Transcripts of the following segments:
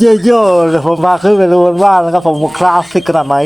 เย่เย่เดี๋ยวผมพาขึ้นไปดูกันว่านะครับผมคลาสสิกขนาดไหน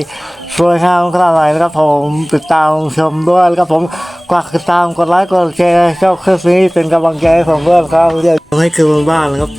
สวยงามขนาดไหนนะครับผมติดตามชมด้วยนะครับผมกดติดตามกดไลค์กดแชร์ชอบคลิปนี้เป็นกำลังใจให้ผมด้วยครับเดี๋ยวให้คืนบ้านนะครับ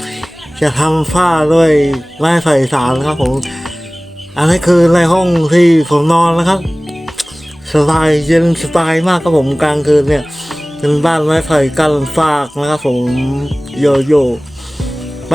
จะทำฝ้าด้วยไม้ไผ่สารนะครับผมอันนี้คือในห้องที่ผมนอนนะครับสบายเย็นสบายมากครับผมกลางคืนเนี่ยเป็นบ้านไม้ไผ่กันฟากนะครับผมโยโย่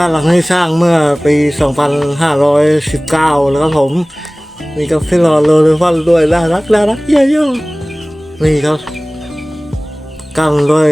บ้านหลังนี้สร้างเมื่อปี 2519 แล้วครับผม มีกับพี่รอโรเลวันด้วยน่ารักน่ารักโยโย่นี่ครับกั้นด้วย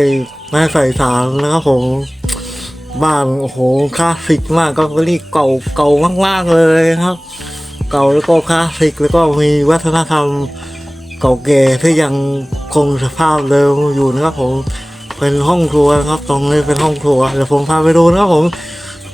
ไม้ไผ่สารนะครับผม บ้านโอ้โหคลาสสิกมากก็นี่เก่าเก่ามากๆเลยครับ เก่าแล้วก็คลาสสิกแล้วก็มีวัฒนธรรมเก่าแก่ที่ยังคงสภาพเดิมอยู่นะครับผมเป็นห้องครัวนะครับ ตรงนี้เป็นห้องครัวเดี๋ยวผมพาไปดูนะครับผม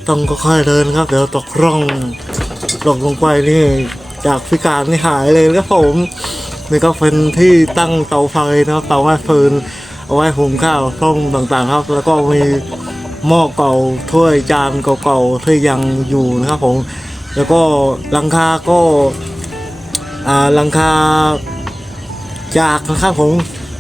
ต้องค่อยๆเดินครับ เดี๋ยวตกร่องตกลงไปนี่จากพิการนี่หายเลยครับผมนี่ก็เป็นที่ตั้งเตาไฟนะครับเตาไม้ฟืนเอาไว้หุงข้าวต้มต่างๆครับ แล้วก็มีหม้อเก่าถ้วยจานเก่าๆที่ยังอยู่นะครับผม แล้วก็หลังคาก็อ่าหลังคาจากนะครับผม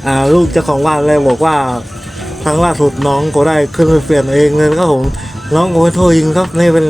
อ่าลูกเจ้าของบ้านเลยบอกว่า ครั้งล่าสุดน้องก็ได้ขึ้นไปเปลี่ยนเองเลยครับผมน้องก็ไม่โทษยิงครับนี่เป็น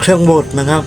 เครื่องบดนะครับ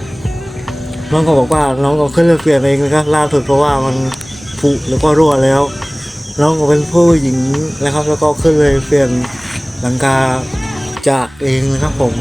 น้องก็บอกว่าน้องก็ขึ้นไปเปลี่ยนเองนะครับล่าสุดเพราะว่ามันผุแล้วก็รั่วแล้ว น้องก็เป็นผู้หญิงนะครับ แล้วก็ขึ้นเลยเปลี่ยนหลังคาจากเองนะครับผม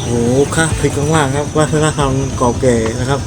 โอ้โหคลาสสิกมากๆครับวัฒนธรรมเก่าแก่นะครับ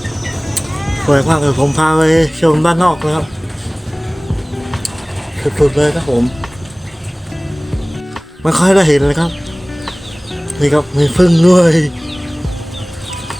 สวยมากเลยผมพาไปชมบ้านนอกนะครับสุดๆเลยครับผม ไม่ค่อยได้เห็นเลยครับ นี่ครับมีพึ่งด้วย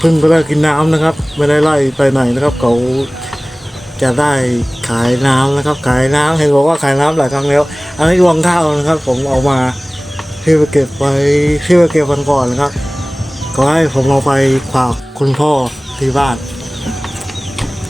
พึ่งก็ได้กินน้ำนะครับ ไม่ได้ไล่ไปไหนนะครับ เขาจะได้ขายน้ำนะครับ ขายน้ำเห็นบอกว่าขายน้ำหลายครั้งแล้ว อันนี้รวงข้าวนะครับ ผมเอามาที่ไปเก็บไว้ที่ไปเก็บวันก่อนนะครับก็ให้ผมเอาไปฝากคุณพ่อที่บ้าน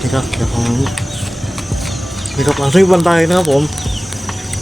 นี่ครับเดี๋ยวผมนี่ครับอันที่บันไดนะครับผม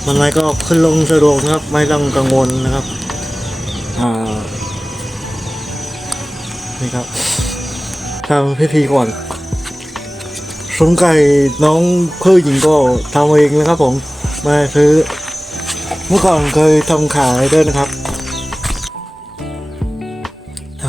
บันไดก็ขึ้นลงสะดวกนะครับ ไม่ต้องกังวลนะครับอ่านี่ครับทำพิธีก่อนสมไก่น้องเพื่อหญิงก็ทำเองนะครับผมมาซื้อเมื่อก่อนเคยทำขายด้วยนะครับ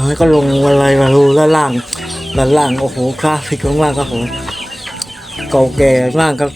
แล้วก็ลงบันไดมาดูด้านล่างด้านล่างโอ้โหคลาสสิกมากๆครับผมเก่าแก่มากครับ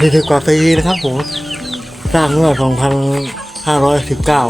สี่สิบกว่าปีนะครับผม สร้างเมื่อ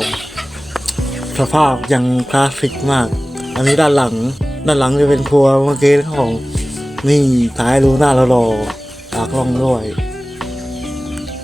2519 สภาพยังคลาสสิกมาก อันนี้ด้านหลัง ด้านหลังจะเป็นครัวเมื่อกี้นะครับผมนี่ท้ายรูหน้าเรารอตากล้องด้วย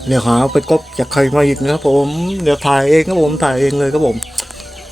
เดี๋ยวหาไปกบจากใครมาอีกนะครับผม เดี๋ยวถ่ายเองครับผมถ่ายเองเลยครับผม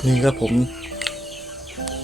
นี่ครับผม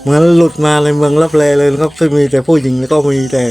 เหมือนหลุดมาในเมืองรับแลเลยนะครับซึ่งมีแต่ผู้หญิงแล้วก็มีแต่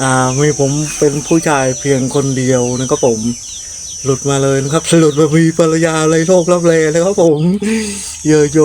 อ่ามีผมเป็นผู้ชายเพียงคนเดียวนะครับผม หลุดมาเลยนะครับหลุดมามีภรรยาในโลกรับแลเลยครับผม เยอะโย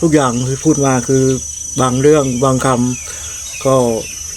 ทุกอย่างที่พูดมาคือบางเรื่องบางคำก็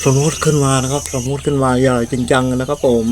สมมติขึ้นมานะครับ สมมติขึ้นมาอย่าจริงจังนะครับ ผม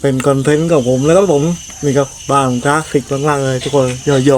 เป็นคอนเทนต์ของผมแล้วครับผมนี่ครับบางคลาสสิกมากๆเลยทุกคนเยอะโย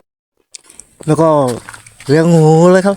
แล้วก็เลี้ยงหูเลยครับ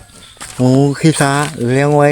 หมูขี้ซาเลี้ยงไว้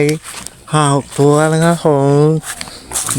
ห้าหกตัวนะครับผม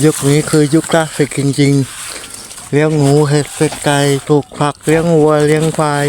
ยุคนี้คือยุคคลาสสิกจริงๆ เลี้ยงหมูเห็ดเป็ดไก่ปลูกผักเลี้ยงวัวเลี้ยงควาย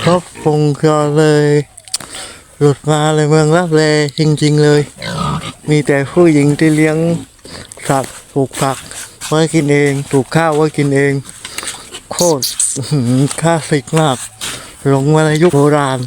ครบวงจรเลย หลุดมาเลยเมืองรับแลจริงๆเลย มีแต่ผู้หญิงที่เลี้ยงสัตว์ปลูกผักไว้กินเองปลูกข้าวไว้กินเอง โคตรอื้อหือคลาสสิกมากหลงมาในยุคโบราณ